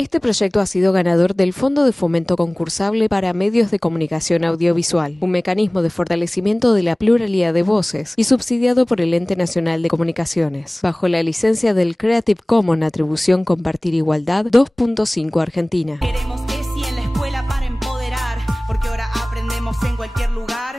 Este proyecto ha sido ganador del Fondo de Fomento Concursable para Medios de Comunicación Audiovisual, un mecanismo de fortalecimiento de la pluralidad de voces y subsidiado por el Ente Nacional de Comunicaciones, bajo la licencia del Creative Commons Atribución Compartir Igualdad 2.5 Argentina. Queremos ESI en la escuela para empoderar, porque ahora aprendemos en cualquier lugar.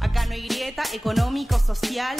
Acá no hay grieta económico, social.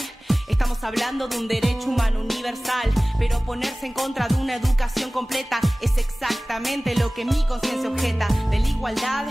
Estamos hablando de un derecho humano universal, pero ponerse en contra de una educación completa es exactamente lo que mi conciencia objeta. De la igualdad,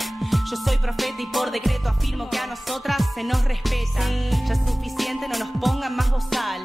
yo soy profeta y por decreto afirmo que a nosotras se nos respeta. Ya es suficiente, no nos pongan más bozal.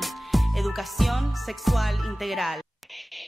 Educación sexual integral.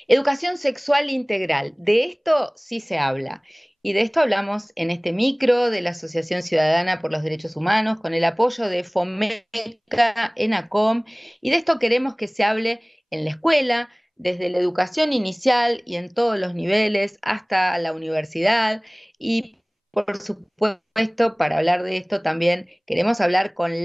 Educación sexual integral. De esto sí se habla. Y de esto hablamos en este micro de la Asociación Ciudadana por los Derechos Humanos, con el apoyo de FOMECA, ENACOM, y de esto queremos que se hable en la escuela, desde la educación inicial y en todos los niveles hasta la universidad. Y por supuesto, para hablar de esto también queremos hablar con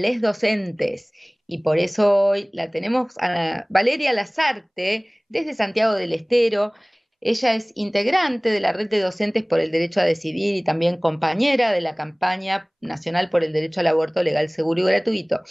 les docentes. Y por eso hoy la tenemos a Valeria Lazarte desde Santiago del Estero. Ella es integrante de la Red de Docentes por el Derecho a Decidir y también compañera de la campaña nacional por el derecho al aborto legal, seguro y gratuito.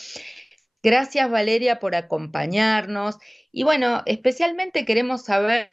Gracias Valeria por acompañarnos. Y bueno, especialmente queremos saber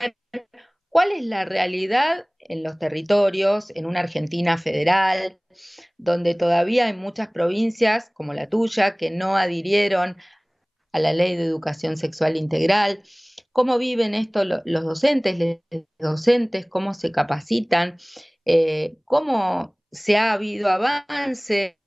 cuál es la realidad en los territorios, en una Argentina federal, donde todavía hay muchas provincias como la tuya que no adhirieron a la ley de educación sexual integral cómo viven esto los docentes, los docentes, cómo se capacitan, eh, cómo se ha habido avances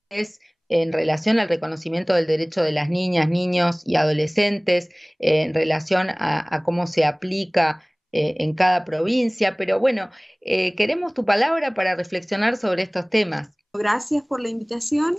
en relación al reconocimiento del derecho de las niñas, niños y adolescentes, eh, en relación a, cómo se aplica eh, en cada provincia. Pero bueno, queremos tu palabra para reflexionar sobre estos temas. Gracias por la invitación.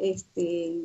Este,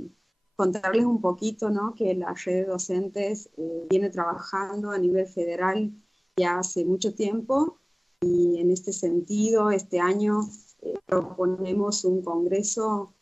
contarles un poquito ¿no? que la red de docentes eh, viene trabajando a nivel federal ya hace mucho tiempo y en este sentido este año eh, proponemos un congreso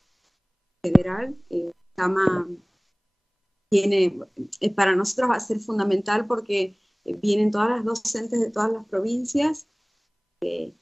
federal eh, tiene para nosotros va a ser fundamental porque vienen todas las docentes de todas las provincias y,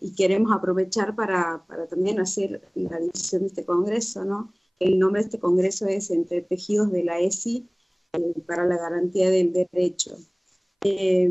y, queremos aprovechar para, para también hacer la división de este congreso, ¿no? El nombre de este congreso es Entre Tejidos de la ESI eh, para la Garantía del Derecho. Eh,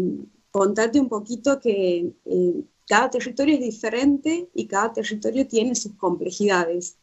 contarte un poquito que eh, cada territorio es diferente y cada territorio tiene sus complejidades.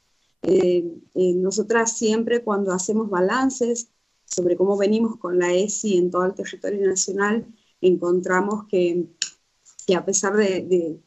nosotras siempre cuando hacemos balances sobre cómo venimos con la ESI en todo el territorio nacional, encontramos que, que a pesar de,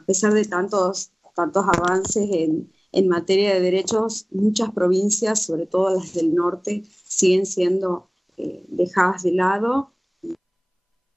a pesar de tantos, tantos avances en, en materia de derechos, muchas provincias, sobre todo las del norte, siguen siendo eh, dejadas de lado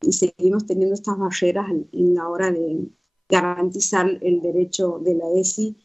y seguimos teniendo estas barreras en, la hora de garantizar el derecho de la ESI.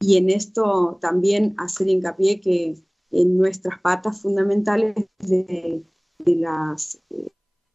Y, en esto también hacer hincapié que en nuestras patas fundamentales de, las eh,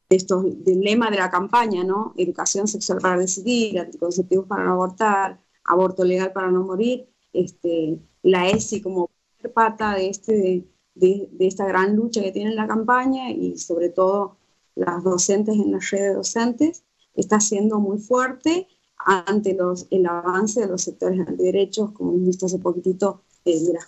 del lema de la campaña, ¿no? Educación sexual para decidir, anticonceptivos para no abortar, aborto legal para no morir, este, la ESI como pata de, este, de, esta gran lucha que tiene la campaña y sobre todo las docentes en la red de docentes, está siendo muy fuerte ante los, el avance de los sectores antiderechos, como hemos visto hace poquitito eh, de las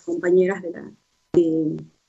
compañeras de la,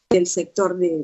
del sector de,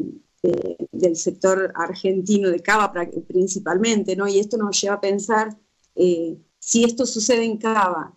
del sector argentino de Cava principalmente, ¿no? Y esto nos lleva a pensar eh, si esto sucede en Cava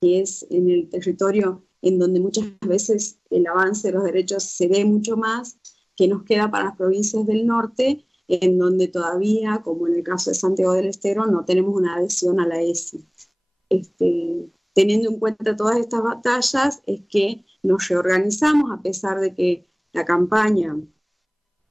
que es en el territorio en donde muchas veces el avance de los derechos se ve mucho más, que nos queda para las provincias del norte, en donde todavía, como en el caso de Santiago del Estero, no tenemos una adhesión a la ESI. Este, teniendo en cuenta todas estas batallas, es que nos reorganizamos, a pesar de que la campaña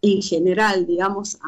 en general, digamos,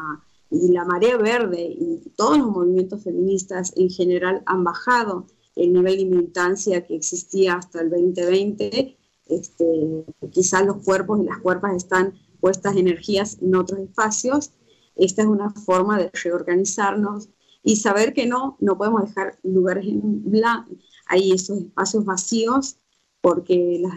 y la marea verde y todos los movimientos feministas en general han bajado el nivel de militancia que existía hasta el 2020. Este, quizás los cuerpos y las cuerpas están puestas energías en otros espacios. Esta es una forma de reorganizarnos y saber que no, no podemos dejar lugares en blanco, hay esos espacios vacíos, porque las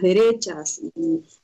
derechas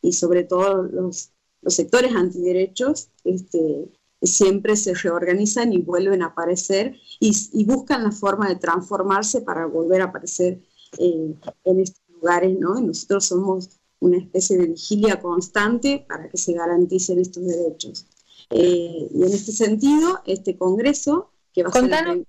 y, sobre todo los, los sectores antiderechos este, siempre se reorganizan y vuelven a aparecer y, buscan la forma de transformarse para volver a aparecer eh, en estos lugares, ¿no? nosotros somos una especie de vigilia constante para que se garanticen estos derechos. Eh, y en este sentido, este Congreso, que va a ser...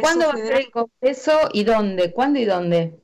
¿Cuándo va a ser el Congreso y dónde? ¿Cuándo y dónde?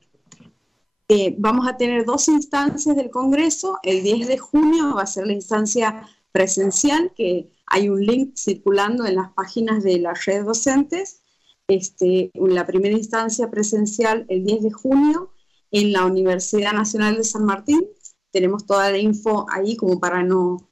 Eh, vamos a tener dos instancias del Congreso. El 10 de junio va a ser la instancia presencial, que hay un link circulando en las páginas de las redes docentes. Este, la primera instancia presencial el 10 de junio en la Universidad Nacional de San Martín. Tenemos toda la info ahí como para no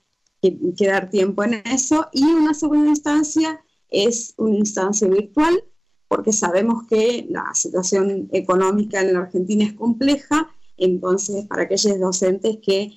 quedar tiempo en eso. Y una segunda instancia es una instancia virtual porque sabemos que la situación económica en la Argentina es compleja, entonces para aquellos docentes que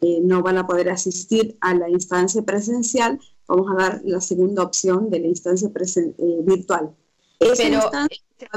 eh, no van a poder asistir a la instancia presencial, vamos a dar la segunda opción de la instancia eh, virtual. Pero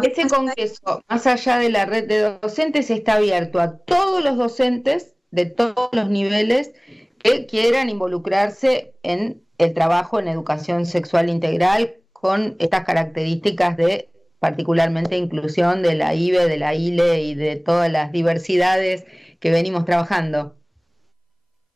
este congreso, más allá de la red de docentes, está abierto a todos los docentes de todos los niveles que quieran involucrarse en el trabajo en educación sexual integral con estas características de particularmente inclusión de la IBE, de la ILE y de todas las diversidades que venimos trabajando.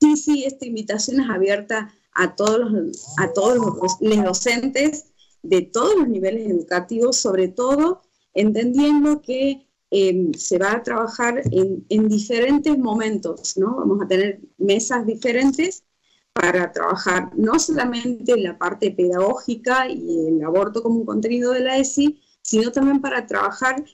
Sí, sí, esta invitación es abierta a todos los, a todos los, docentes de todos los niveles educativos, sobre todo entendiendo que em, se va a trabajar en, en, diferentes momentos, ¿no? Vamos a tener mesas diferentes para trabajar no solamente la parte pedagógica y el aborto como un contenido de la ESI, sino también para trabajar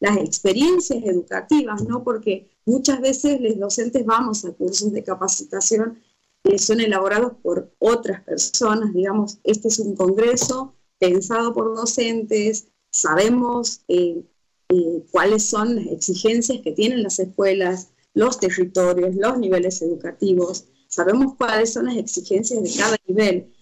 las experiencias educativas, ¿no? Porque muchas veces los docentes vamos a cursos de capacitación que son elaborados por otras personas, digamos, este es un congreso pensado por docentes, sabemos eh, eh, cuáles son las exigencias que tienen las escuelas, los territorios, los niveles educativos, sabemos cuáles son las exigencias de cada nivel,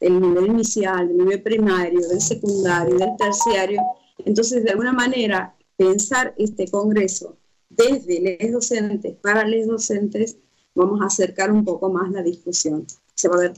del nivel inicial, del nivel primario, del secundario, del terciario. Entonces, de alguna manera, pensar este Congreso desde los docentes para los docentes, vamos a acercar un poco más la discusión. Se va a ver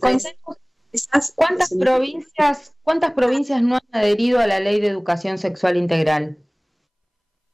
¿Cuántas provincias, ¿Cuántas provincias no han adherido a la ley de educación sexual integral?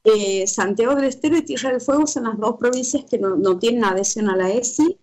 Eh, Santiago del Estero y Tierra del Fuego son las dos provincias que no, no tienen adhesión a la ESI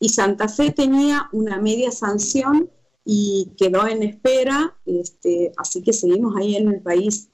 y Santa Fe tenía una media sanción y quedó en espera, este, así que seguimos ahí en el país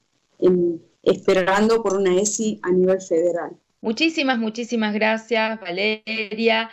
esperando por una ESI a nivel federal. Muchísimas, muchísimas gracias, Valeria.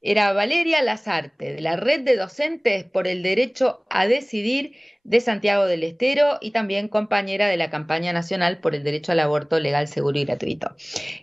Era Valeria Lazarte, de la Red de Docentes por el Derecho a Decidir de Santiago del Estero y también compañera de la campaña nacional por el derecho al aborto legal, seguro y gratuito.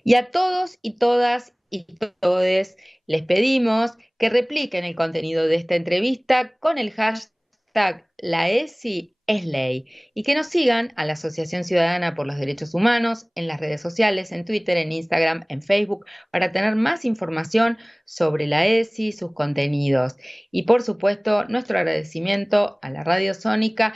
Y a todos y todas y todes les pedimos que repliquen el contenido de esta entrevista con el hashtag la ESI es ley y que nos sigan a la Asociación Ciudadana por los Derechos Humanos en las redes sociales, en Twitter, en Instagram, en Facebook, para tener más información sobre la ESI, sus contenidos. Y por supuesto, nuestro agradecimiento a la Radio Sónica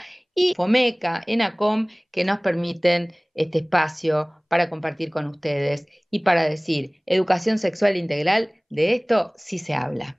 y FOMECA, ENACOM, que nos permiten este espacio para compartir con ustedes y para decir educación sexual integral, de esto sí se habla.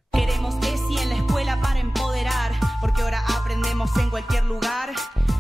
En cualquier lugar.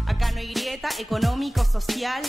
Acá no hay grieta económico-social.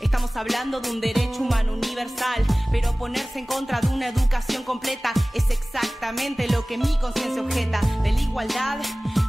Estamos hablando de un derecho humano universal, pero ponerse en contra de una educación completa es exactamente lo que mi conciencia objeta. De la igualdad,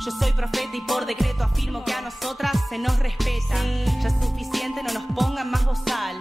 yo soy profeta y por decreto afirmo que a nosotras se nos respeta. Ya es suficiente, no nos pongan más bozal.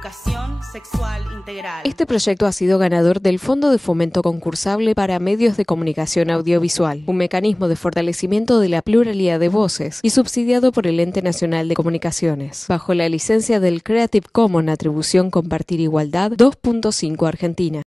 Educación Sexual Integral. Este proyecto ha sido ganador del Fondo de Fomento Concursable para Medios de Comunicación Audiovisual, un mecanismo de fortalecimiento de la pluralidad de voces y subsidiado por el Ente Nacional de Comunicaciones, bajo la licencia del Creative Commons Atribución Compartir Igualdad 2.5 Argentina.